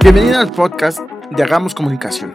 Bienvenido al podcast de Hagamos Comunicación.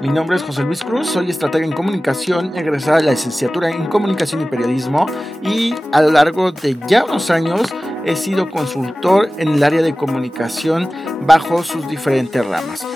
Mi nombre es José Luis Cruz, soy estratega en comunicación, egresada de la licenciatura en comunicación y periodismo y a lo largo de ya unos años he sido consultor en el área de comunicación bajo sus diferentes ramas.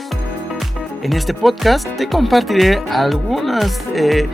En este podcast te compartiré algunas eh,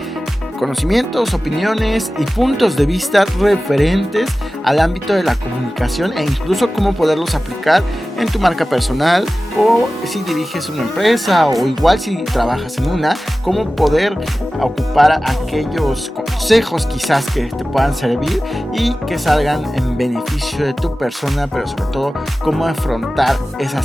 conocimientos, opiniones y puntos de vista referentes al ámbito de la comunicación e incluso cómo poderlos aplicar en tu marca personal o si diriges una empresa o igual si trabajas en una, cómo poder ocupar aquellos consejos quizás que te puedan servir y que salgan en beneficio de tu persona, pero sobre todo cómo afrontar esas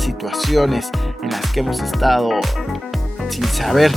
situaciones en las que hemos estado sin saber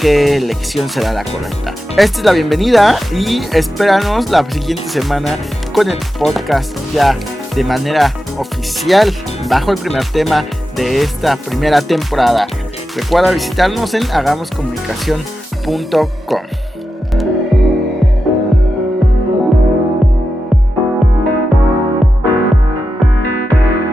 qué lección será la correcta. Esta es la bienvenida y espéranos la siguiente semana con el podcast ya de manera oficial bajo el primer tema de esta primera temporada. Recuerda visitarnos en hagamoscomunicación.com.